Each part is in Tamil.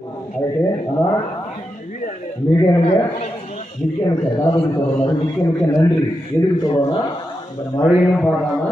அதுக்கு ஆனால் மிக மிக மிக்க மிக்க தளபதி சொல்ற மிக்க மிக்க நன்றி. எதுக்கு சொல்றோம்னா இந்த மழையும் பார்க்காம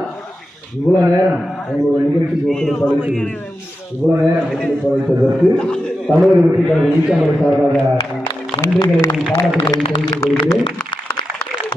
இவ்வளோ நேரம் எங்களுடைய நிகழ்ச்சிக்கு ஒத்துழைப்பளித்து இவ்வளோ நேரம் ஒத்துழைப்பளித்ததற்கு தமிழக வெற்றிக்காக கழக இயக்கங்கள் சார்பாக நன்றிகளையும் பாராட்டுகளையும் தெரிவித்துக் கொள்கிறேன்.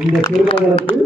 இந்த திருமணங்களுக்கு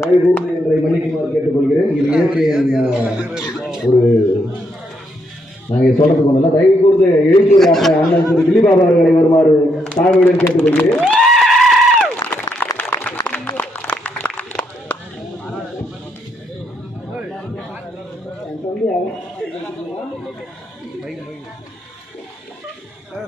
தயவுகூர்ந்து எங்களை மன்னிக்குமாறு கேட்டுக்கொள்கிறேன். இது இயற்கையின் ஒரு நாங்கள் சொல்றது ஒன்றும் தயவு கூர்ந்து எழுத்துரையாற்ற அண்ணன் திரு திலீபாபா அவர்களை வருமாறு தாழ்வுடன் கேட்டுக்கொள்கிறேன்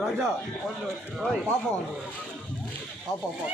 ராஜா பாப்பா வந்து பாப்பா பாப்பா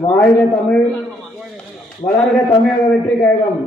வாழ்க தமிழ் வளர்க தமிழக வெற்றி கழகம்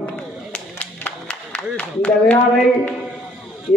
இந்த விழாவை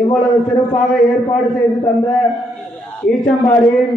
இவ்வளவு சிறப்பாக ஏற்பாடு செய்து தந்த ஈச்சம்பாடியின்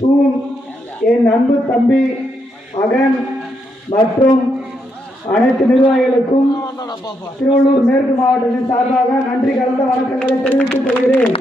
தூண் என் அன்பு தம்பி அகன் மற்றும் அனைத்து நிர்வாகிகளுக்கும் திருவள்ளூர் மேற்கு மாவட்டத்தின் சார்பாக நன்றி கலந்த வணக்கங்களை தெரிவித்துக் கொள்கிறேன்.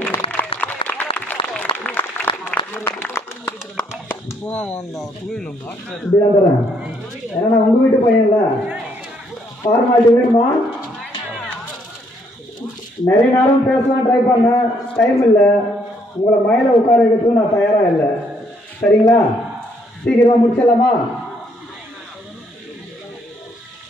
ஏன்னா உங்கள் வீட்டு பையன்ல. ஃபார்மாலிட்டி வேணுமா நிறைய நேரம் பேசலாம் ட்ரை பண்ணேன் டைம் இல்லை. உங்களை மயில உட்கார வைக்கிறதுக்கு நான் தயாராக இல்லை. சரிங்களா? சீக்கிரமாக முடிச்சிடலாமா?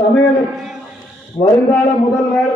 தமிழ் வருங்கால முதல்வர்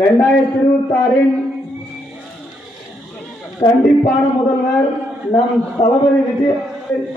ரெண்டாயிரத்தி இருபத்தாறின் கண்டிப்பான முதல்வர் நம் தளபதி விஜய்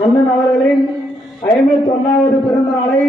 அண்ணன் அவர்களின் ஐம்பத்தி ஒன்றாவது பிறந்த நாளை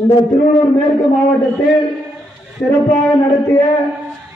இந்த திருவள்ளூர் மேற்கு மாவட்டத்தில் சிறப்பாக நடத்திய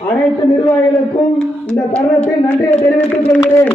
அனைத்து நிர்வாகிகளுக்கும் இந்த தருணத்தில் நன்றியை தெரிவித்துக் கொள்கிறேன்.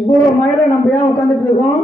இவ்வளவு மழையில நம்ம ஏன் உட்காந்துட்டு இருக்கோம்?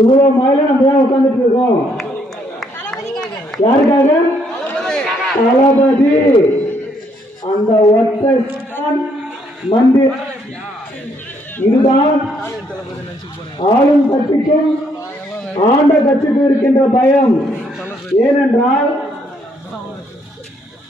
இவ்வளவு மழையில நம்ம ஏன் உட்காந்துட்டு இருக்கோம்? யாருக்காக? தளபதி. அந்த ஒற்றை மந்திர் இதுதான் ஆளும் கட்சிக்கும் ஆண்ட கட்சிக்கும் இருக்கின்ற பயம். ஏனென்றால்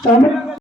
தமிழ்